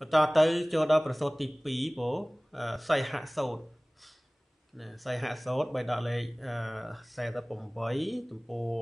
បន្តទៅចូលដល់ប្រសូតទី2ពោសីហសោតណាសីហសោតបៃដកលេខ48ទំព័រ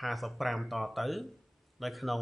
55តទៅនៅក្នុង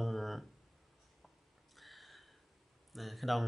ណាក្នុង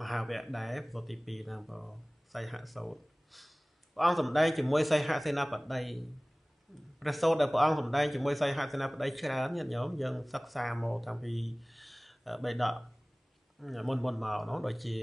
មហាវគ្គដែរប្រសូតទី2ហ្នឹងបងសីហសោតព្រះអង្គសម្ដែងជាមួយសីហសេនាបតីព្រះសូត្រដែលព្រះអង្គសម្ដែងជាមួយសីហសេនាបតីច្រើនញាតិញោមយើងសិក្សាមកតាំងពីបេដក មុនមុនមកនោះដូចជា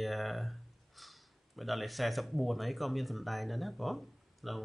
បេដកលេខ44អីក៏មានសម្ដែងដែរណាបងក្នុង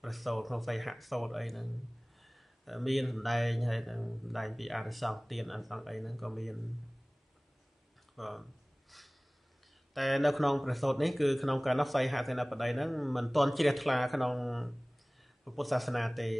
ព្រះសូត្រក្នុងសីហសូត្រអីហ្នឹងមានសម្ដែងហើយនឹងសម្ដែងពីអរិសង្ឃទានអរិសង្ឃអីហ្នឹងក៏មានបាទតែនៅក្នុងព្រះសូត្រនេះគឺក្នុងការនោះសីហសេនាបតីហ្នឹងមិនទាន់ជ្រះថ្លាក្នុងពុទ្ធសាសនាទេ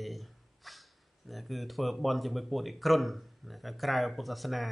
ណាគឺធ្វើបន់ជាមួយពួកនិក្រុនណាក្រៅពុទ្ធសាសនា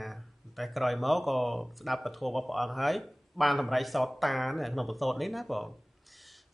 តែក្រោយមកក៏ស្ដាប់ពធរបស់ព្រះអង្គហើយបានសម្រេចសោតតាក្នុងប្រសូតនេះណាបង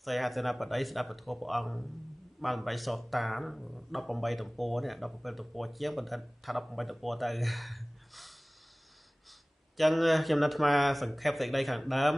សីហសេនាបតីស្ដាប់ពធព្រះអង្គបានសម្រេចសោតតា18ទំព័រនេះ17ទំព័រជាងបន្ថិតថា18ទំព័រទៅចឹងខ្ញុំណាត់អាត្មាសង្ខេបសេចក្តីខាងដើម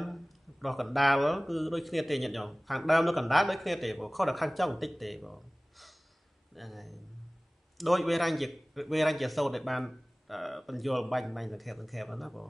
រស់កណ្ដាលគឺដូចគ្នាទេញាតិញោមខាងដើមនៅកណ្ដាលដូចគ្នាទេបងខុសតែខាងចុងបន្តិចទេបងហ្នឹងហើយដោយវេរញ្ញវេរញ្ញសោតដែលបាន បញ្យល់បាញ់បាញ់សង្ខេបសង្ខេបណាបង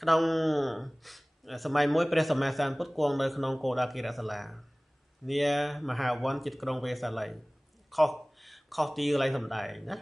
ក្នុងសម័យមួយព្រះសម្មាសម្ពុទ្ធគង់នៅក្នុងគោដាគិរសាលានាមហាវ័នចិត្តក្រុងវេសាល័យខុសខុសទីកន្លែងសំដែងណា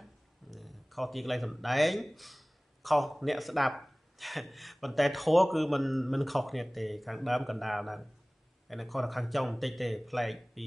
ខុសទីកន្លែងសំដែងខុសអ្នកស្ដាប់ប៉ុន្តែធัวគឺมันมันខុសគ្នាទេខាងដើមកណ្ដាលហ្នឹងហើយនៅខុសខាងចុងបន្តិចទេប្លែកពី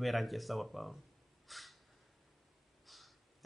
វេរញ្ញសោតបង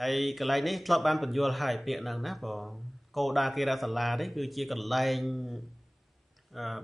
ហើយកន្លែងនេះធ្លាប់បានបញ្យល់ឲ្យពាក្យហ្នឹងណាបងកោដាគិរសាលានេះគឺជាកន្លែង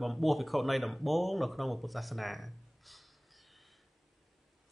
បំពោះភិក្ខុនៃដំបងនៅក្នុងពុទ្ធសាសនា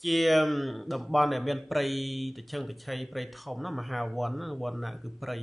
ជាតំបន់ដែលមានព្រៃតិជឹងតិឆៃព្រៃធំណាមហាវ័នវ័នណាគឺព្រៃ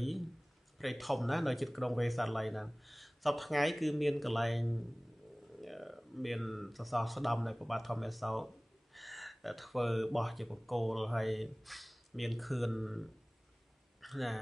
ព្រៃធំណានៅជិតក្រុងវេសាល័យហ្នឹងសពថ្ងៃគឺមានកន្លែងមានសសរស្ដំនៃប្របាទធម្មសោធ្វើបោះជាបកគោលហើយ មានខឿនណា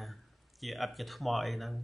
ជាអត់ជាថ្មអីហ្នឹង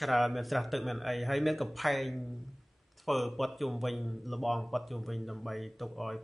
ច្រើនមានស្រះទឹកមានអីហើយមានកំផែងធ្វើព័ទ្ធជុំវិញលបងព័ទ្ធជុំវិញដើម្បីទុកឲ្យ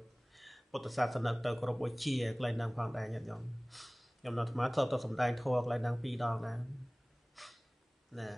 ពុទ្ធសាសនិកទៅគោរពបូជាកន្លែងហ្នឹងផងដែរញាតិញោមខ្ញុំនៅអាត្មាធ្លាប់ទៅសំដែងធម៌កន្លែងហ្នឹងពីរដងដែរណា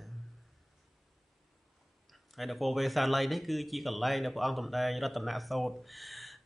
ហើយនគរវេសាល័យនេះគឺជាកន្លែងដែលព្រះអង្គសម្ដែងរតនសោត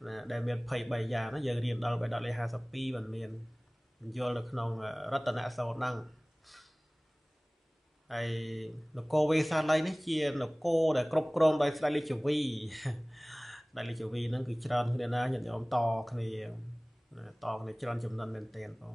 ណាដែលមាន23យ៉ាងណាយើងរៀនដល់បេដកលេខ52បានមាន បញ្យល់នៅក្នុងរតនសោតហ្នឹងហើយនគរវេសាល័យនេះជានគរដែលគ្រប់គ្រងដោយស្ដេចលេខជវីស្ដេចលេខជវីហ្នឹងគឺច្រើនគ្នាណាញាតិញោមតគ្នាតគ្នាច្រើនចំណិនមែនទែនបង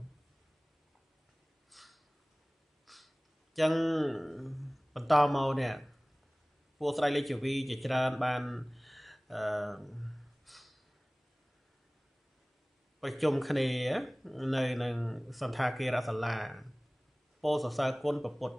ចឹងបន្តមកនេះពួកស្រីលេខជវីជាច្រើនបានអឺ ប្រជុំគ្នានៅនឹងសន្តាគារសាលាពោសរសើរគុណប្រពុត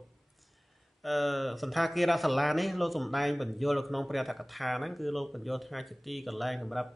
អឺសន្តាគារសាលានេះលោកសំដែងបញ្យលនៅក្នុងព្រះធកថាហ្នឹងគឺលោកបញ្យលថាជាទីកន្លែងសម្រាប់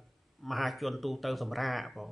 មហាជនទូទៅសម្រាប់បង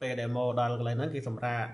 ពេលដែលមកដល់កន្លែងហ្នឹងគេសម្រាប់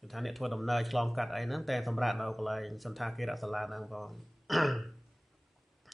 គឺថាអ្នកធ្វើដំណើរឆ្លងកាត់អីហ្នឹងតែសម្រាប់នៅកន្លែងសន្តាគារសាលាហ្នឹងបង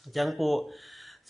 អញ្ចឹងពួក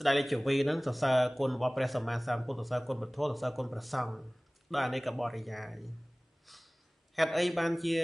ស្ដេចលេខជវីហ្នឹងសរសើរគុណរបស់ព្រះសម្មាសម្ពុទ្ធសរសើរគុណពធសរសើរគុណព្រះសង្ឃដោយអនេកបរិយាយហេតុអីបានជា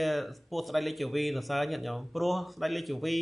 ពួកស្ដេចលេខជវីសរសើរញាតិញោមព្រោះស្ដេចលេខជវី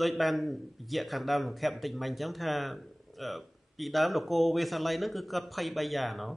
ដូចបានពជាខាងដើមសង្ខេបបន្តិចមិញអញ្ចឹងថាពីដើមនគរវេសាល័យហ្នឹងគឺកើតភ័យ3យ៉ាងណោះ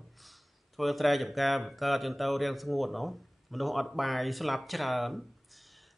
ធ្វើស្រែចម្ការកើតចន្ទៅរៀងស្ងួតណោះមនុស្សអត់បាយស្លាប់ច្រើន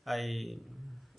ហើយ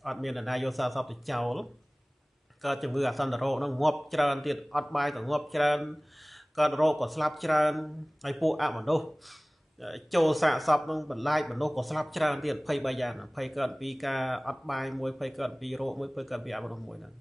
អត់មាននរណាយកសារសពទៅចោល កើតជំងឺអាសន្នរោគហ្នឹងងាប់ច្រើនទៀតអត់បាយក៏ងាប់ច្រើនកើតរោគក៏ស្លាប់ច្រើនហើយពួកអមនុស្សចូលសាកសពនឹងបន្លាយមនុស្សក៏ស្លាប់ច្រើនទៀត23យ៉ាង20កើតពីការអត់បាយមួយ20កើតពីរោគមួយ20កើតពីអមនុស្សមួយហ្នឹង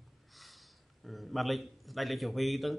បានលេខស្ដេចលេខជវីទៅ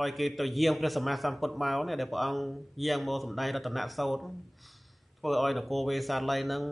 ឲ្យគេទៅយាងព្រះសម្មាសម្ពុទ្ធមកនេះដែលព្រះអង្គយាងមកសម្ដែងរតនសោតធ្វើឲ្យនគរវេសាល័យហ្នឹង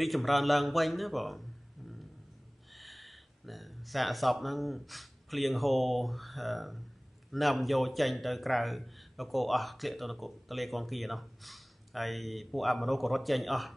រីកចម្រើនឡើងវិញណាបងណា សាកសពហ្នឹងភ្លៀងហូរនាំយកចេញទៅក្រៅនគរអស់ធ្លាក់ទៅនគរទលេកងគីនោះហើយពួកអមនុស្សក៏រត់ចេញអស់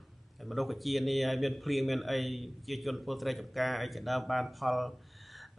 មនុស្សកជានេះហើយមានភ្លៀងមានអីជាជនពលស្រែចម្ការអីជាដើមបានផល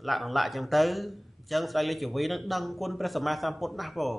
លក្ខណៈអញ្ចឹងទៅអញ្ចឹងស្ដេចលេខជវីនឹងដឹងគុណព្រះសម្មាសម្ពុទ្ធណាស់បង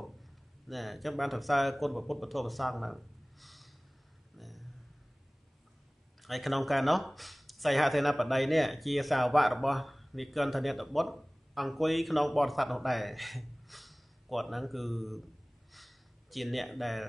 ណាអញ្ចឹងបានសរសើរគុណពុទ្ធពធប្រសង្ឃហ្នឹងហើយក្នុងការនោះសីហសេនាបតីនេះជាសាវករបស់ និកន្តនិតបុត្រអង្គុយក្នុងបរិស័ទនោះដែរគាត់ហ្នឹងគឺជាអ្នកដែល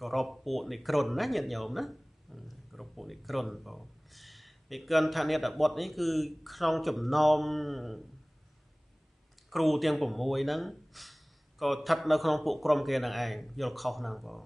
គោរពពួកនិក្រុនណាញាតិញោមណាគោរពពួកនិក្រុនបងនិកន្តនិតបុត្រនេះគឺក្នុងចំណោមគ្រូទាំង6ហ្នឹងក៏ស្ថិតនៅក្នុងពួកក្រុមគេនឹងឯងយល់ខុសហ្នឹងបង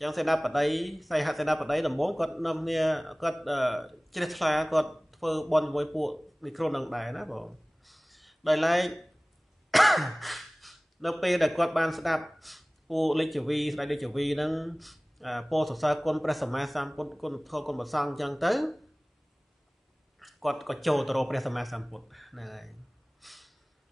ចឹងសេនាបតីសៃហសេនាបតីដំបងគាត់នាំគ្នាគាត់ជ្រះថ្លាគាត់ ធ្វើបន់ជាមួយពួកមីក្រូនឹងដែរណាបងដោយឡែកនៅពេលដែលគាត់បានស្ដាប់ពួកលេខជវីស្ដេចលេខជវីហ្នឹងពោសរសើរគុណព្រះសម្មាសម្ពុទ្ធគុណធម៌គុណប្រសង្ឃអញ្ចឹងទៅគាត់ក៏ចូលទៅរកព្រះសម្មាសម្ពុទ្ធហ្នឹងហើយ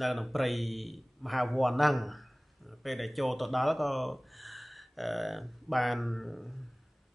នៅក្នុងព្រៃមហាវ័នហ្នឹងពេលដែលចូលទៅដល់ក៏បាន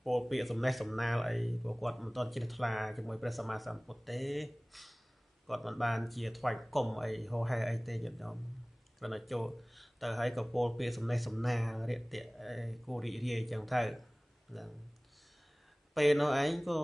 ពោលពាក្យសំណេះសំណាលអីព្រោះគាត់មិនទាន់ជ្រះថ្លាជាមួយព្រះសម្មាសម្ពុទ្ធទេគាត់មិនបានជាថ្វាយគុំអីហោហែអីទេញាតិញោមគ្រាន់តែចូលទៅហើយក៏ពោលពាក្យសំណេះសំណាលរាក់ទាក់គូរីករាយចឹងទៅហ្នឹងពេលនោះឯងក៏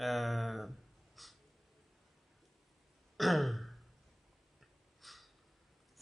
អឺ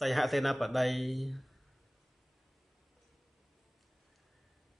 សីហសេនាបតីអឺ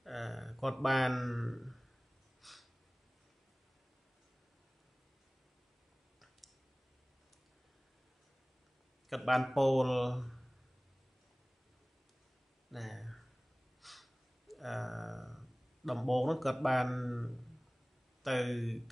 គាត់បានគាត់បានពោលណាអឺដំបងនោះគាត់បានទៅ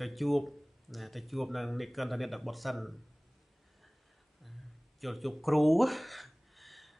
ទៅជួបណាទៅជួបនឹងនិកន្តនិតបុត្រសិនជលជួបគ្រូ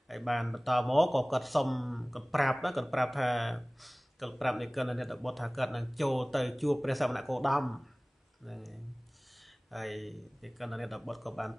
ហើយបានបន្តមកក៏គាត់សុំគាត់ប្រាប់ណាគាត់ប្រាប់ថា គាត់ប្រាប់និកិននិតបុត្រថាគាត់នឹងចូលទៅជួបព្រះសមណគោដមហ្នឹងហើយនិកិននិតបុត្រក៏បាន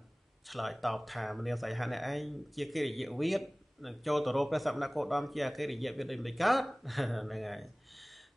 ឆ្លើយតបថាមនាសៃហៈនេះឯងជាកិរិយវិទ្យនឹងចូលទៅរកព្រះសមណគោដមជាអកិរិយវិទ្យដូចមិនកើតហ្នឹងហើយ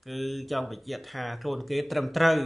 គឺចង់បញ្ជាក់ថាខ្លួនគេត្រឹមត្រូវ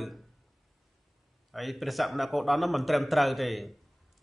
ហើយព្រះសមណគោដមនោះមិនត្រឹមត្រូវទេ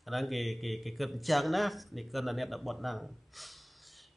អាហ្នឹងគេគេគេគិតអញ្ចឹងណានេះគិតអ្នកដបុតហ្នឹងអញ្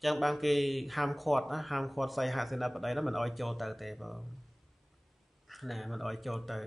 ចឹងបានគេហាមឃាត់ណាហាមឃាត់សៃហសេនាបតីហ្នឹងមិនអោយចូលទៅទេបងណាមិនអោយចូលទៅ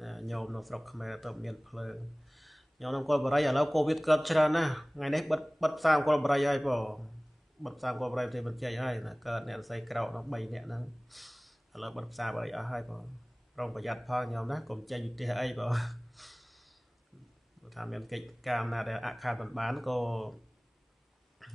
ណាញោមនៅស្រុកខ្មែរទៅមានភ្លើងញោមនៅកុលបរិយឥឡូវកូវីដកើតច្រើនណាស់ថ្ងៃនេះបិទបិទផ្សាយកុលបរិយហើយបងបិទផ្សាយកុលបរិយទេមិនចេញហើយណាកើតអ្នកស័យក្រោកដល់3នាក់ហ្នឹងឥឡូវបិទផ្សាយបរិយអស់ហើយបងប្រុងប្រយ័ត្នផងញោមណាកុំចេញវិទេសអីបងថាមានកិច្ចការណាដែលអខាតមិនបានក៏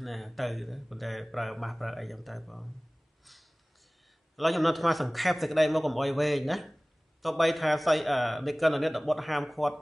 ណាទៅប៉ុន្តែប្រើម៉ាស់ប្រើអីចឹងទៅបងឥឡូវខ្ញុំនៅថ្មសង្ខេបសេចក្តីមកកុំអុយវែងណាទោះបីថាស័យនិកិននិតបុត្រហាមឃាត់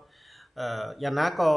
យ៉ាងណាក៏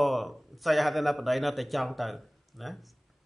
ស័យហត្ថនបតីនៅតែចង់ទៅណា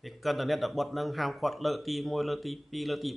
និកិននិតបុត្រនឹងហាមឃាត់លើកទី1លើកទី2លើកទី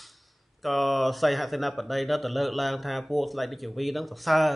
3ក៏ស័យហត្ថនបតីនៅតែលើកឡើងថាពួកស្ដេចវិជ្ជវីនឹងសរសើរ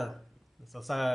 សរសើរ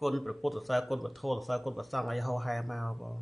គុណព្រះពុទ្ធសាសនាគុណពធសាសនាគុណប្រសង្ឃអីហោហែមកបង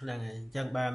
ហ្នឹងហើយអញ្ចឹងបាន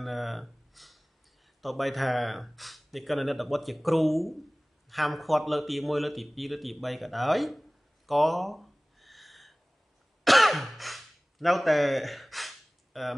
តបីថានិកណនិតបុត្រជាគ្រូហាមឃាត់លើកទី1លើកទី2លើកទី3ក៏ដោយក៏នៅតែ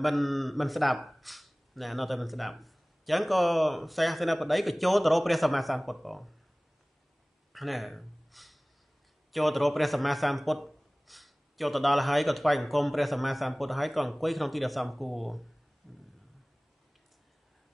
មិនមិនស្ដាប់ណានៅតែមិនស្ដាប់អញ្ចឹងក៏សេះសេនាបតីក៏ចូលទៅរកព្រះសម្មាសម្ពុទ្ធបងណាចូលទៅរកព្រះសម្មាសម្ពុទ្ធចូលទៅដល់ហើយក៏ថ្វាយអង្គមព្រះសម្មាសម្ពុទ្ធហើយក៏អង្គុយក្នុងទីដ៏សមគួរ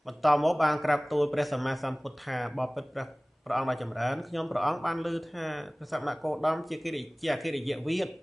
បន្តមកបានក្រាបទូលព្រះសម្មាសម្ពុទ្ធថាបបិទ្ធព្រះព្រះអង្គដ៏ចម្រើនខ្ញុំព្រះអង្គបានលើថាព្រះសម្មាគោដមជាកិរិជាអកិរិយវិទ្យ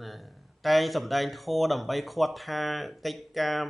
ណាតែងសម្ដែងធម៌ដើម្បីខាត់ថាកិច្ចការ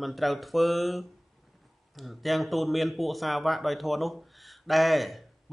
មិនត្រូវធ្វើទាំងទូនមានពួកសាវកដោយធម៌នោះ ដែរ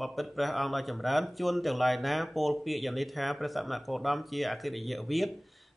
បបិទ្ធព្រះអង្គដ៏ចម្រើនជួនទាំងឡាយណាពោលពាក្យយ៉ាងនេះថាព្រះសមណគោដមជាអគិរិយវិទ្យ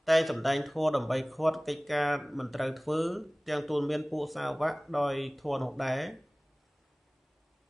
តែសម្ដែងធัวដើម្បីខាត់កិច្ចការមិនត្រូវធ្វើទាំងទូនមានពួកសាវកដោយធัวនោះដែរ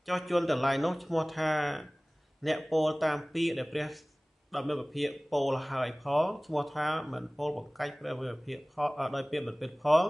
ចោះជួនទាំងឡាយនោះឈ្មោះថាអ្នកពោលតាមពាក្យដែលព្រះដោយមានវិភាកពោលហើយផងឈ្មោះថាមិនពោលបង្កាច់ព្រះវិភាកផងដោយពាក្យមិនពិតផង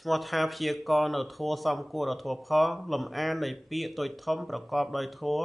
ឈ្មោះថាព្យាករនៅធัวសំគួរនៅធัวផងលំអាននៃពាក្យទុយធំប្រកបដោយធัว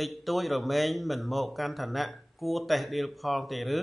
តិចតួចរមែងមិនមកកាន់ឋានៈគួរតេះដៀលផងទេឬ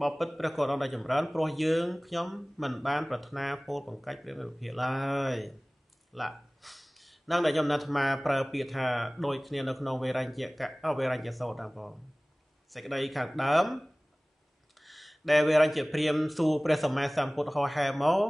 បបិទ្ធព្រះករុណាចម្រើនព្រោះយើងខ្ញុំមិនបានប្រាថ្នាពោលបង្កាច់ព្រះវិភាកឡើយឡានឹងដែលខ្ញុំណាត់អាត្មាប្រើពាក្យថាដូចគ្នានៅក្នុងវេរញ្ញកៈវេរញ្ញសោតតាមបងសេចក្តីខាងដើមដែលវេរញ្ញព្រាមសួរព្រះសម្មាសម្ពុទ្ធហោហែមក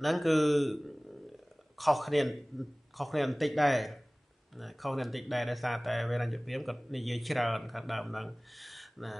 ហ្នឹងគឺខុសគ្នាខុសគ្នាបន្តិចដែរខុសគ្នាបន្តិចដែរដោយសារតែវេរញ្ញព្រាមក៏និយាយច្រើនខាងដើមហ្នឹងណា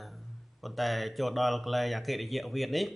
ប៉ុន្តែចូលដល់កលែងអកិរិយវិទ្យនេះ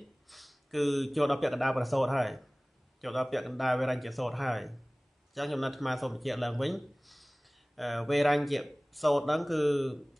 គឺចូលដល់ពាក្យកណ្ដាលប្រសូតហើយចូលដល់ពាក្យកណ្ដាលវេរញ្ញសោតហើយអញ្ចឹងខ្ញុំណាត់អាត្មាសូមបញ្ជាក់ឡើងវិញវេរញ្ញសោតហ្នឹងគឺ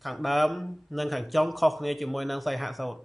ខាងដើម និងខាងចុងខុសគ្នាជាមួយនឹងសីហសោត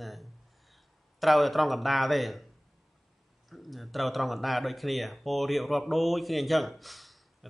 ណាត្រូវតែត្រង់កណ្ដាលទេត្រូវត្រង់កណ្ដាលដូចគ្នាពោលរៀបរាប់ដូចគ្នាអញ្ចឹង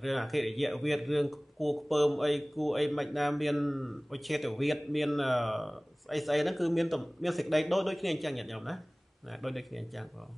រឿងអគិរិយវិទ្យរឿងគួខ្ពើមអីគួអីមិនណាមានឧច្ឆេទវិទ្យមាន ស្អីស្អីហ្នឹងគឺមានមានសេចក្តីដូចដូចគ្នាអញ្ចឹងញាតិញោមណាណាដូចដូចគ្នាអញ្ចឹងបង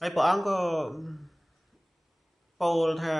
ហើយព្រះអង្គក៏ពោលថា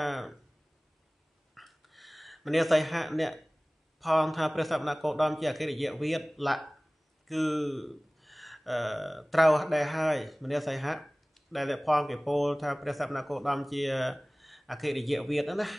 មនីសីហៈអ្នកផងថាព្រះសវនគោដមជាអគ្គរិយវិទ្យលៈគឺអឺត្រូវដែរហើយមនីសីហៈដែលផងគេពោលថាព្រះសវនគោដមជាអគ្គរិយវិទ្យហ្នឹងណា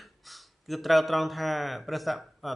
គឺត្រូវត្រង់ថាព្រះស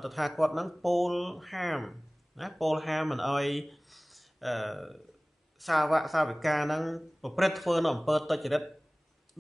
តថាគតហ្នឹងពោលហាមណាពោលហាមមិនអោយអឺសាវកសាវិកាហ្នឹងប្រព្រឹត្តធ្វើនៅអំពើទុច្ចរិត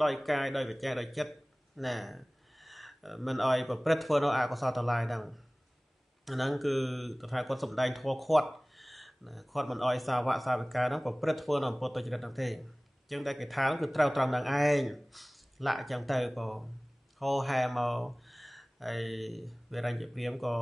ដោយកាយដោយវិចារដោយចិត្តណាមិនអោយប្រព្រឹត្តធ្វើនៅអកុសលតឡាយហ្នឹងហ្នឹងគឺតថាគតសំដែងធัวខាត់ណាខាត់មិនអោយសាវកសាវិកាហ្នឹងប្រព្រឹត្តធ្វើនៅអំពើទុច្ចរិតហ្នឹងទេអញ្ចឹងតែគេថាគឺត្រូវត្រង់នឹងឯងលាក់អញ្ចឹងទៅបងហោហែមក ហើយវិរញ្ញព្រាមក៏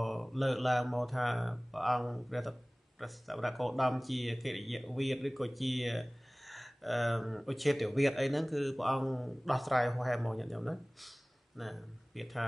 លើកឡើងមកថាព្រះអង្គព្រះព្រះសវរកោដំជាកិរិយវិទ្យឬក៏ជាអឺឧច្ឆេទវិទ្យអីហ្នឹងគឺព្រះអង្គដោះស្រាយហោហែមកញាតិញោមណាណាពាក្យថា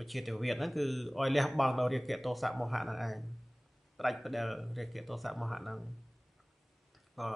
ឧច្ឆេទវិទ្យហ្នឹងគឺឲ្យលះបង់ដល់រាគៈទោសៈមោហៈហ្នឹងឯងផ្ដាច់ផ្ដិលរាគៈទោសៈមោហៈហ្នឹងក៏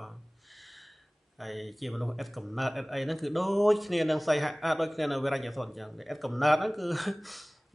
ហើយជាមនុស្សអិតកំណើតអិតអីហ្នឹងគឺដូចគ្នានឹងសៃហៈដូចគ្នានៅវិរញ្ញសុនអញ្ចឹងអិតកំណើតហ្នឹងគឺ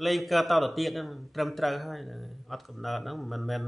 លេងកើតតទៅទៀតហ្នឹងត្រឹមត្រូវហើយអត់កំណើតហ្នឹងមិនមែន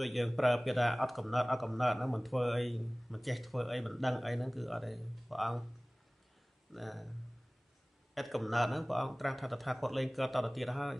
ដូចយើងប្រើពាក្យថាអត់កំណត់អត់កំណត់ហ្នឹងមិនធ្វើអីមិនចេះធ្វើអីមិនដឹងអីហ្នឹងគឺអត់ទេព្រះអង្គណាអត់កំណត់ហ្នឹងព្រះអង្គត្រាស់ថាតថាគាត់លេងកើតតទៅទៀតហើយ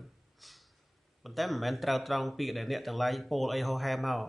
ប៉ុន្តែមិនមែនត្រូវត្រង់ពាក្យដែលអ្នកទាំងឡាយពោលអីហោហែមក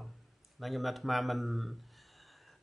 ណាខ្ញុំណាត់អាត្មាមិន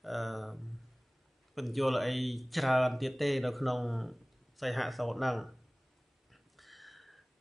អឺពន្យល់អីច្រើនទៀតទេ នៅក្នុងសីហសោតហ្នឹង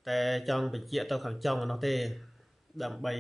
តែចង់បញ្ជាក់ទៅខាងចុងនោះទេ ដើម្បី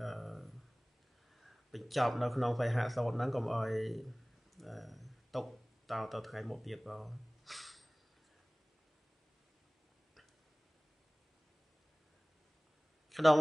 អឺបញ្ចប់នៅក្នុងសីហសោតហ្នឹងកុំឲ្យຕົកតទៅថ្ងៃមុខទៀតបងក្នុង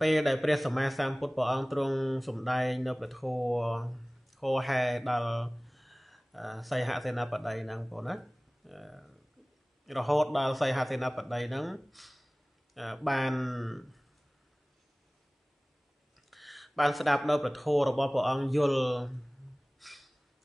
ពេលដែលព្រះសម្មាសម្ពុទ្ធព្រះអង្គទ្រង់សម្ដែងនៅព្រះធម៌ហោហែដល់សីហសេនាបតីហ្នឹងបងណារហូតដល់សីហសេនាបតីហ្នឹងបានបានស្ដាប់នៅប្រធមរបស់ព្រះអង្គយល់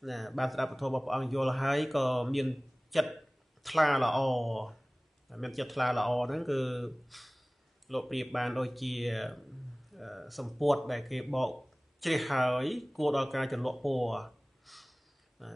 ណាបានស្ដាប់ប្រធមរបស់ព្រះអង្គយល់ហើយក៏មានចិត្តថ្លាល្អមានចិត្តថ្លាល្អហ្នឹងគឺ លោកប្រៀបបានដូចជាសម្ពុតដែលគេបោកជ្រះហើយគួរដល់ការចន្លក់ពណ៌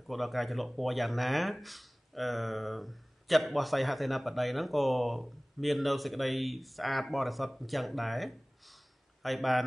គួរដល់ការចន្លក់ពណ៌យ៉ាងណាអឺចិត្តរបស់សៃហសេនាបតីហ្នឹងក៏មាននៅសេចក្តីស្អាតបរិសុទ្ធអញ្ចឹងដែរហើយបាន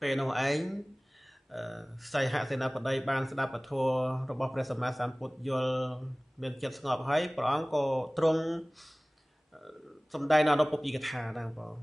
ពេលនោះឯងសៃហសេនាបតីបានស្ដាប់ពធរបស់ព្រះសម្មាសម្ពុទ្ធយល់មានចិត្តស្ងប់ហើយព្រះអង្គក៏ទ្រង់ សំដែងនៅអនុពពីកថាដែរបង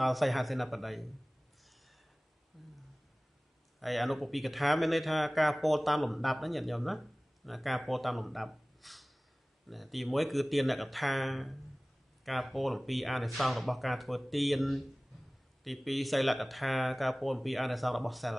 ដល់សៃហសេនាបតីហើយអនុពពីកថាមានន័យថាការពោលតាមលំដាប់ណាញាតិញោមណាការពោលតាមលំដាប់ណាទី1គឺទានកថា ការពោលអំពីអានិសង្សរបស់ការធ្វើទានទី2សីលកថា ការពោលអំពីអានិសង្សរបស់សិល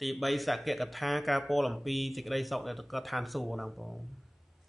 ទី3សកកថា ការពោលអំពីសេចក្តីសុខដែលទៅកើតឋានសួគ៌ហ្នឹងបង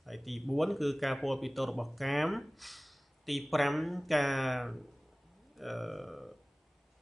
ហើយទី4គឺការពោលពីទោសរបស់កាម ទី5ការអឺ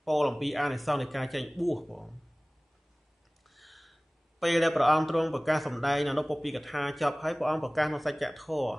ពោលអំពីអានិសង្សនៃការចេញបួសបងពេលដែលព្រះអង្គទ្រង់ប្រកាសសម្ដែងនៅពុពីកថាចប់ហើយព្រះអង្គប្រកាសនៅសច្ចធម៌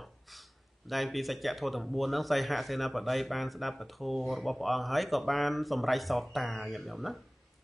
ដែលពីសច្ចធម៌ទាំង4ហ្នឹងសីហសេនាបតីបានស្ដាប់ពធរបស់ព្រះអង្គហើយក៏បានសម្រេចសោតាញាតិញោមណា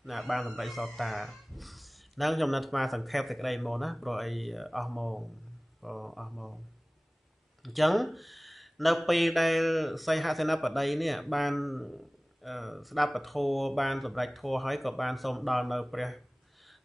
ណាបានសម្រេចសោតានឹងខ្ញុំនៅស្មាសង្ខេបសេចក្តីមកណាព្រោះអីអស់ម៉ោងក៏ អស់ម៉ោងអញ្ចឹងនៅពេលដែលសីហសេនាបតីនេះបានស្ដាប់ពធបានសម្រេចធម៌ហើយក៏បានសូមដល់នៅព្រះ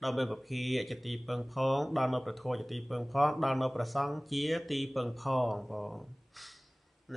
ដល់មេពភាជាទីពឹងផងដល់នៅប្រធមជាទីពឹងផងដល់នៅប្រសង់ជាទីពឹងផងបង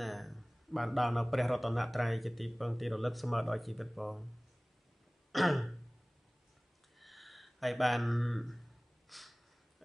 ណាបានដល់នៅព្រះរតនត្រ័យជាទីពឹងទីរលឹកស្មើដល់ជីវិតបងហើយបាន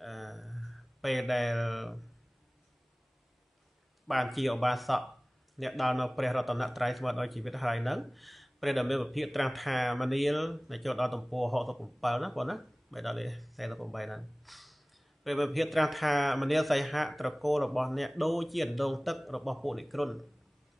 អឺ ពេលដែលបានជាឧបាសកអ្នកដល់នៅព្រះរតនត្រ័យស្មើដល់ជីវិតហើយហ្នឹងព្រះដ៏មានពភាកត្រាស់ថាមនាលដែលចូលដល់ទំព័រ67ណាបងណាបែរដល់លេខ48ហ្នឹងព្រះវិភាកត្រាស់ថាមនាលសីហៈត្រកូលរបស់អ្នកដូចជាអណ្ដូងទឹករបស់ពួកនិក្រុន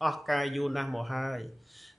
អស់កាយយូរណាស់មកហើយ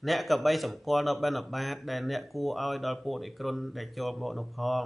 អ្នកក៏បីសម្គាល់នៅបិណ្ឌបាតដែលអ្នកគួរឲ្យដល់ពួកនិក្រុនដែលចូលមកនោះផង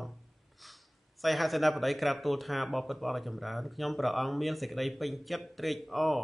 សីហសេនាបតីក្រាបទូលថាបបិទ្ធព្រះអង្គចម្រើនខ្ញុំព្រះអង្គមានសេចក្តីពេញចិត្តត្រេកអរ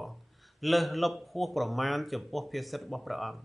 លើសលប់ហួសប្រមាណចំពោះភាសិទ្ធរបស់ព្រះអង្គ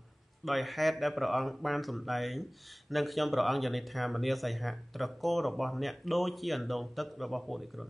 ដោយហេតុដែលព្រះអង្គបានសម្ដែងនិងខ្ញុំព្រះអង្គយ៉ាងនេះថាមនាសីហៈត្រកូលរបស់អ្នកដូចជាអណ្ដូងទឹករបស់ពួកនិក្រុន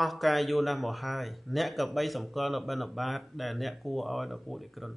អស់កាយយូរណាស់មកហើយអ្នកក៏បីសម្គាល់នៅបិណ្ឌបាតដែលអ្នកគួរឲ្យដល់ពួកនិក្រុន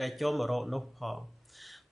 ដែលចូលមករកនោះផង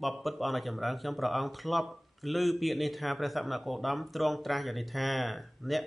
បបពិតព្រះអង្គចម្រើនខ្ញុំព្រះអង្គធ្លាប់ ឮពាក្យនេះថាព្រះសមណគោតមទ្រង់ត្រាស់យ៉ាងនេះថា អ្នក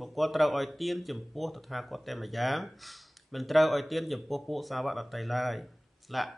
បុគ្គលត្រូវឲ្យទៀនចំពោះតថាគតតែម្យ៉ាងមិនត្រូវឲ្យទៀនចំពោះពួកសាវកដតីឡើយស្លាក់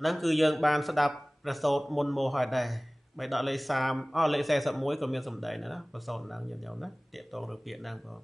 ហ្នឹងគឺយើងបានស្ដាប់ប្រសូតមុនមកហើយដែរបើដកលេខ30អលេខ41ក៏មានសម្ដែងដែរណាប្រសូតហ្នឹងញញោមណាតាកតងរឿងពាក្យហ្នឹងបង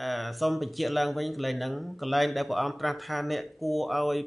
អឺសូមបញ្ជាក់ឡើងវិញកន្លែងហ្នឹងកន្លែងដែលព្រះអង្គត្រាស់ថាអ្នកគួរឲ្យ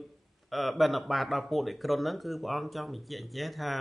បិណ្ឌបាតដល់ពួកនិក្រុនហ្នឹងគឺព្រះអង្គចង់បញ្ជាក់អញ្ចេះថា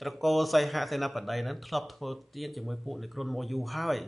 ត្រកូលសីហសេនាបតីហ្នឹងធ្លាប់ធ្វើទានជាមួយពួកនិក្រុនមកយូរហើយ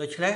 ដូច្នេះ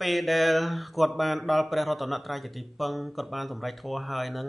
ពេលដែលគាត់បានដល់ព្រះរតនត្រ័យជាទីពឹងគាត់បានសម្រេចធម៌ហើយហ្នឹង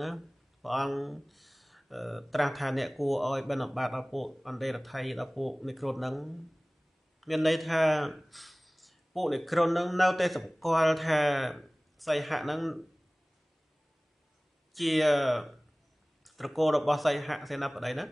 ព្រះអង្គត្រាស់ថាអ្នកគួរឲ្យបិណ្ឌបាតដល់ពួកអន្តេរដ្ឋីដល់ពួកនិក្រូនហ្នឹងមានន័យថាពួកនិក្រូនហ្នឹងនៅតែសម្គាល់ថាសីហៈហ្នឹងជា ត្រកូលរបស់សីហៈសេនាបតីហ្នឹង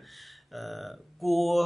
គួរ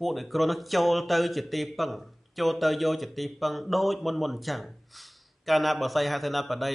ពួកនិក្រូនហ្នឹងចូលទៅជាទីពឹងចូលទៅយកជាទីពឹងដូចមុនមុនអញ្ចឹងកាលណាបើសីហសេនាបតី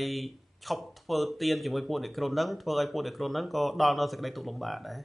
ឈប់ធ្វើទៀនជាមួយពួកអ្នកក្រុនហ្នឹងធ្វើឲ្យពួកអ្នកក្រុនហ្នឹងក៏ដល់នៅសេចក្តីទុក្ខលំបាកដែរ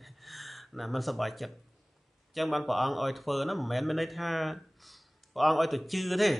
ណាมันសប្បាយចិត្តអញ្ចឹងបានព្រះអង្គឲ្យធ្វើហ្នឹងមិនមែនមានន័យថាព្រះអង្គឲ្យទៅជឿទេ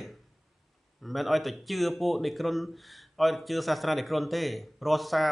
មិនមែនឲ្យទៅជឿពួកអ្នកក្រុនឲ្យជឿសាសនាអ្នកក្រុនទេព្រោះសា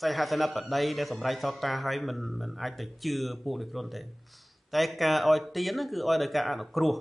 សីហសេនាបតីដែលសម្រេចសតតាឲ្យមិនមិនអាចទៅជឿពួកអ្នកក្រុនទេ តែការឲ្យទៀនគឺឲ្យដោយការអនុគ្រោះ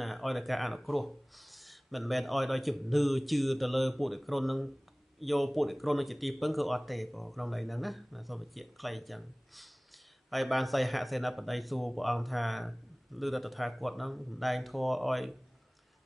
ណាឲ្យដោយការអនុគ្រោះមិនមែនឲ្យដោយជំនឿជឿទៅលើពួកអ្នកក្រុននឹងយកពួកអ្នកក្រុននឹងជាទីពឹងគឺអត់ទេបងក្នុងន័យហ្នឹងណាណាសូមបញ្ជាក់ខ្លីអញ្ចឹងហើយបានសីហសេនាបតីសួរព្រះអង្គថាឬតថាគតហ្នឹងសំដែងធัวឲ្យ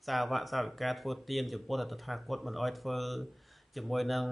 សាវកសាវិកាធ្វើទៀនចំពោះតថាគតមិនឲ្យធ្វើ ជាមួយនឹង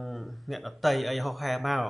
អ្នកដតីអីហោះហែមក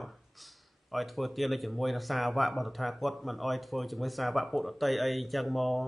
ឲ្យធ្វើទៀននៅជាមួយនឹងសាវកបតថាគតមិនឲ្យធ្វើជាមួយសាវកពុទ្ធតីអីអញ្ចឹងមក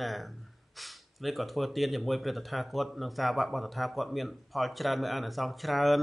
ណាឬក៏ធ្វើទានជាមួយព្រះតថាគតនិងសាវករបស់តថាគតមានផលច្រើនមានអានិសង្សច្រើន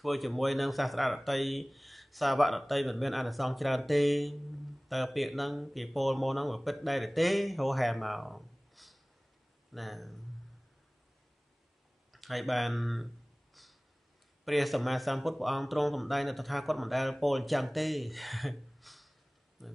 ធ្វើជាមួយនឹងសាស្ត្រារតីសាវករតីមិនមានអានិសង្សច្រើនទេតើពាក្យហ្នឹងគេពោលមកហ្នឹងពិតដែរទេហៅហែមកណាហើយបាន ព្រះសម្មាសម្ពុទ្ធព្រះអង្គទ្រង់សម្ដែងនៅតថាគតមិនដែលពោលអញ្ចឹងទេ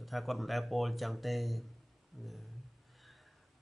តថាគតមិនដែលពោលអញ្ចឹងទេ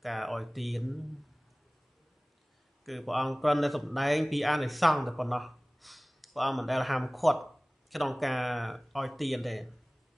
ការអោយទៀនគឺព្រះអង្គគ្រាន់តែសម្ដែង ពីអានិសង្សតែប៉ុណ្ណោះព្រះអង្គមិនដែលហាមឃាត់ក្នុងការអោយទៀនទេ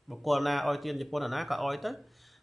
បុគ្គលណាអោយទៀនចំពោះណាក៏អោយទៅ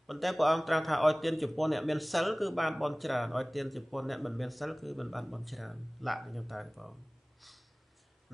ប៉ុន្តែព្រះអង្គត្រាស់ថាអោយទៀនចំពោះអ្នកមានសិលគឺបានបន់ច្រើនអោយទៀនចំពោះអ្នកមិនមានសិលគឺមិនបានបន់ច្រើនលាក់យ៉ាងតែបង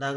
នឹង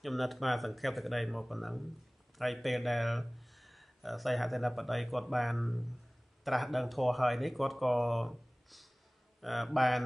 ខ្ញុំណាត់ស្មាសង្ខេបតែក្តីមកប៉ុណ្ណឹងហើយពេលដែលសីហសេនាបតីគាត់បាន ត្រាស់ដឹងធម៌ហើយនេះគាត់ក៏បាន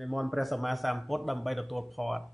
និមន្តព្រះសម្មាសម្ពុទ្ធដើម្បីទទួលផាត់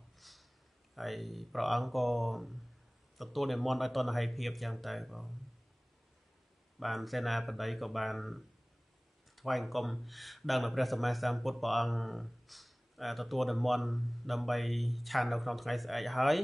ហើយព្រះអង្គក៏ទទួលនិមន្តឲ្យតនហៃភាពចឹងទៅបងបានសេនាបតីក៏បានថ្វាយអង្គមដឹងនៅព្រះសម្មាសម្ពុទ្ធព្រះអង្គ ទទួលនិមន្តដើម្បីឆាននៅក្នុងថ្ងៃស្អែកហើយ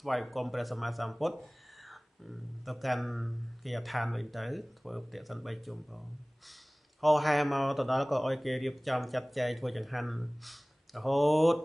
ថ្វាយអង្គមព្រះសម្មាសម្ពុទ្ធទៅកាន់គេឋានវិញទៅ ធ្វើប្រតិសិន3ជុំផងហោហែមកទៅដល់ក៏ឲ្យគេរៀបចំចាត់ចែងធ្វើចង្ហាន់រហូត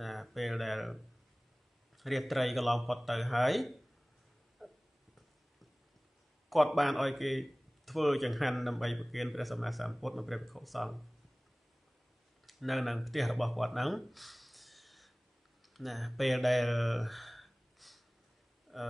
ណាពេលដែលរាត្រីកន្លងផុតទៅហើយគាត់បានឲ្យគេធ្វើចង្ហាន់ដើម្បីប្រគេនព្រះសម្មាសម្ពុទ្ធនិងព្រះភិក្ខុសង្ឃ នៅក្នុងផ្ទះរបស់គាត់ហ្នឹងណាពេលដែលអឺ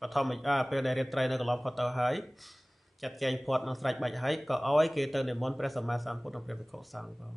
បឋមអាពេលដែលរាត្រីនៅកន្លងផុតទៅហើយចាត់ចែងផាត់នឹងស្រេចបាច់ហើយក៏ឲ្យគេទៅនិមន្តព្រះសម្មាសម្ពុទ្ធនិងព្រះភិក្ខុសង្ឃផង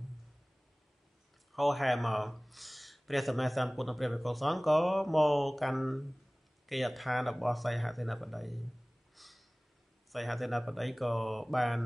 ហោហែមកព្រះសម្មាសម្ពុទ្ធនិងព្រះភិក្ខុសង្ឃក៏មកកាន់គេអដ្ឋានរបស់សីហសេនាបតីសីហសេនាបតីក៏បាន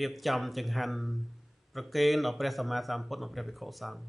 រៀបចំចង្ហាន់ប្រគេនដល់ព្រះសម្មាសម្ពុទ្ធនិងព្រះភិក្ខុសង្ឃ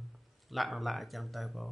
លក្ខណៈអញ្ចឹងទៅបង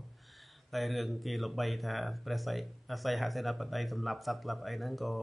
តែរឿងគេល្បីថាព្រះសីអាស័យហសេនាបតីសម្រាប់សត្វស្លាប់អីហ្នឹងក៏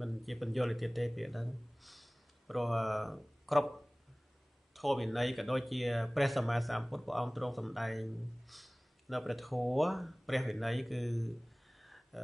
មិនជាបញ្យលទៀតទេពាក្យហ្នឹងព្រោះគ្រប់ធម៌វិន័យក៏ដូចជា ព្រះសម្មាសម្ពុទ្ធព្រះអង្គទ្រង់សម្ដែងនៅព្រះធម៌ព្រះវិន័យគឺ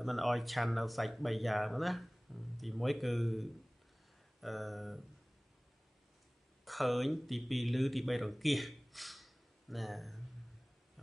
มันអោយឆាន់នៅសាច់3យ៉ាងណាទី1គឺអឺ ឃើញទី2ឮទី3រង្គៀសណា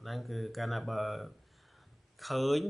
ហ្នឹងគឺកាលណាបើឃើញ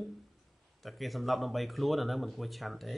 តែគេសម្លាប់ដើម្បីខ្លួនអាហ្នឹងមិនគួរឆាន់ទេ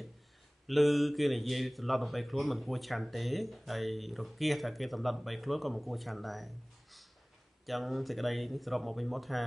ឬគេនិយាយសម្លាប់ដើម្បីខ្លួនមិនគួរឆាន់ទេហើយរគាសថាគេសម្លាប់ដើម្បីខ្លួនក៏មិនគួរឆាន់ដែរអញ្ចឹងសេចក្តីនេះសរុបមកវិញមកថា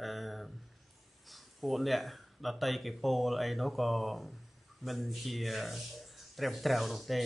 អឺពួកអ្នកដតីគេពោលអីនោះក៏មិនជាត្រឹមត្រូវនោះទេ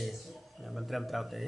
មិនត្រឹមត្រូវទេ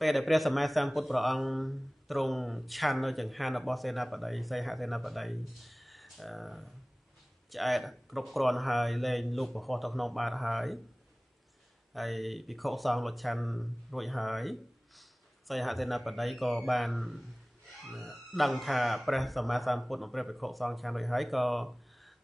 ពេលដែលព្រះសម្មាសម្ពុទ្ធព្រះអង្គទ្រង់ឆាន់នៅចង្ហាន់របស់សេនាបតីសីហសេនាបតីអឺឆ្អែតគ្រប់គ្រាន់ហើយលែងលូកប្រហោះទៅក្នុងបាតហើយហើយភិក្ខុសង្ឃលុឆាន់រួចហើយសីហសេនាបតីក៏បានដឹងថាព្រះសម្មាសម្ពុទ្ធនិងព្រះភិក្ខុសង្ឃឆាន់រួចហើយក៏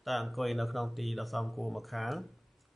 តែអង្គុយនៅក្នុងទីដ៏សមគួរមកខាង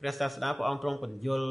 ព្រះសាស្តាព្រះអង្គទ្រង់បញ្យល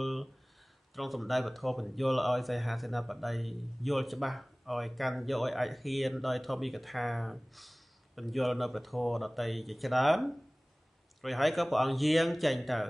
ទ្រង់សម្ដែងពធបញ្យលឲ្យសីហាសេនាបតីយល់ច្បាស់ឲ្យកាន់យកឲ្យអាចហ៊ានដោយធម្មីកថាបញ្យលនៅប្រធរដតីជាច្រើនរួចហើយក៏ព្រះអង្គយាងចេញទៅ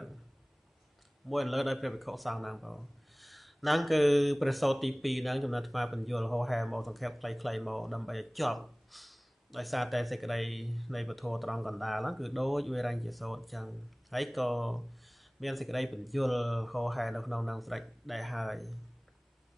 មួយលើដោយព្រះវិខុសង្ឃហ្នឹងបងហ្នឹងគឺព្រះសោតទី2ហ្នឹងចំណុចថ្មបញ្យលហោហែមកសង្ខេបខ្លីៗមកដើម្បីឲ្យចប់ដោយសារតែសេចក្តីនៃពធត្រង់កណ្ដាលហ្នឹងគឺដូចវេរញ្ញជាសោតអញ្ចឹងហើយក៏ មានសេចក្តីបញ្យលហោហែនៅក្នុងនឹងស្រេចដែរហើយ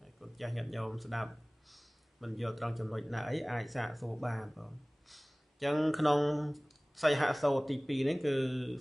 ហើយកូនចាស់ញាតិញោមស្ដាប់មិនយល់ត្រង់ចំណុចណាអីអាចសាកសួរបានបងអញ្ចឹងក្នុងសីហសោទី2នេះគឺ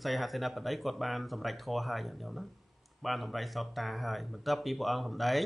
សីហសេនាបតីគាត់បានសម្រេចធរហើយញាតិញោមណាបានសម្រេចសោតតាហើយបន្ទាប់ពីព្រះអង្គសម្ដែង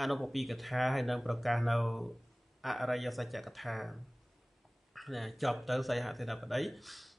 អនុពពីកថាហើយនឹងប្រកាសនៅអរិយសច្ចកថាណាចប់ទៅសីហសេនាបតី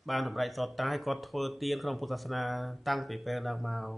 បានសម្រេចសតតាឲ្យគាត់ធ្វើទានក្នុងពុទ្ធសាសនាតាំងពីពេលហ្នឹងមក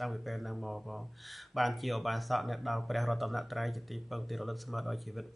តាំងពីពេលហ្នឹងមកបងបានជាឧបាសកអ្នកដល់ព្រះរតនត្រ័យជាទីពឹងទីរលឹកស្មើដល់ជីវិត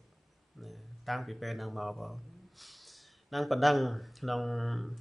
តាំងពីពេលហ្នឹងមកបងនឹងបណ្ដឹងក្នុង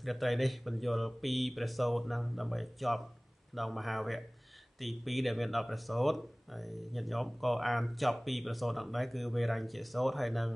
រាត្រីនេះបញ្យលពីព្រះសោតនឹងដើម្បីចប់ក្នុងមហាវគ្គទី2ដែលមាន10ព្រះសោតហើយញាតិញោមក៏អានចប់ពីព្រះសោតហ្នឹងដែរគឺវេរញ្ញជាសោតហើយនឹង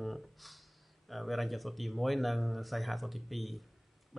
វេរញ្ញជាសោតទី1និងសីហសោតទី2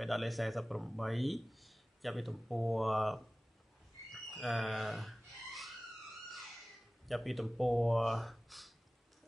បេដកលេខ48ចាប់ពីទំព័រអឺចាប់ពីទំព័រ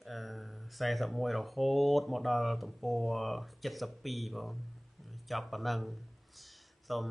អឺ41រហូតមកដល់ទំព័រ72បងចប់ប៉ុណ្ណឹងសូម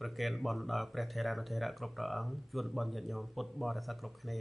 ប្រគេនបន់ដល់ព្រះថេរានុថេរៈគ្រប់ព្រះអង្គជួនបន់ញាតិញោមពុទ្ធបរិស័ទគ្រប់គ្នា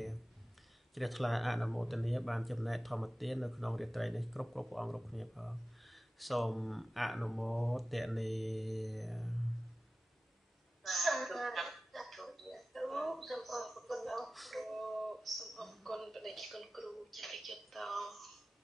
ជ្រះថ្លាអនុមោទនាបានចំណែកធម្មទាននៅក្នុងរាត្រីនេះគ្រប់គ្រប់ព្រះអង្គគ្រប់គ្នាផង សូមអនុមោទនាសូមអរគុណសូមអរគុណលោកគ្រូសូមអរគុណបដិគុណគ្រូចាស់យុត្ត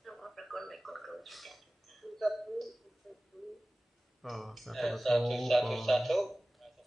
សូមអរគុណបដិគុណគ្រូចាស់យុត្តអូសាធុសាធុសាធុសាធុ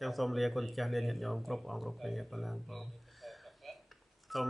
ចាំសូមលាគុណចាស់លាញាតិញោមគ្រប់អង្គគ្រប់គ្នាប៉ុណ្ណឹងបងសូម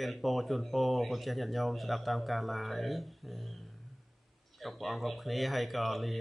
កេនពោជូនពោកូនចេះញាតិញោមស្ដាប់តាមការឡាយគ្រប់ព្រះអង្គគ្រប់គ្នាហើយក៏លា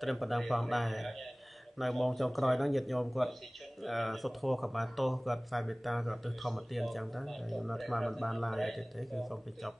ត្រឹមប៉ុណ្ណឹងផងដែរនៅម៉ោងចុងក្រោយហ្នឹងញាតិញោមគាត់សុទ្ធធរកបាទោសគាត់ផ្សាយមេត្តាគាត់ទិសធម្មទានអញ្ចឹងទៅហើយខ្ញុំនៅអាត្មាមិនបានឡាយអីទេទេគឺសូមបញ្ចប់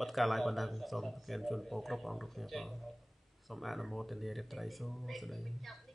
បទការឡាយប៉ុណ្ណឹងសូមប្រគេនជូនពរគ្រប់ព្រះអង្គគ្រប់គ្នាផងសូមអនុមោទនារាត្រីសួស្តី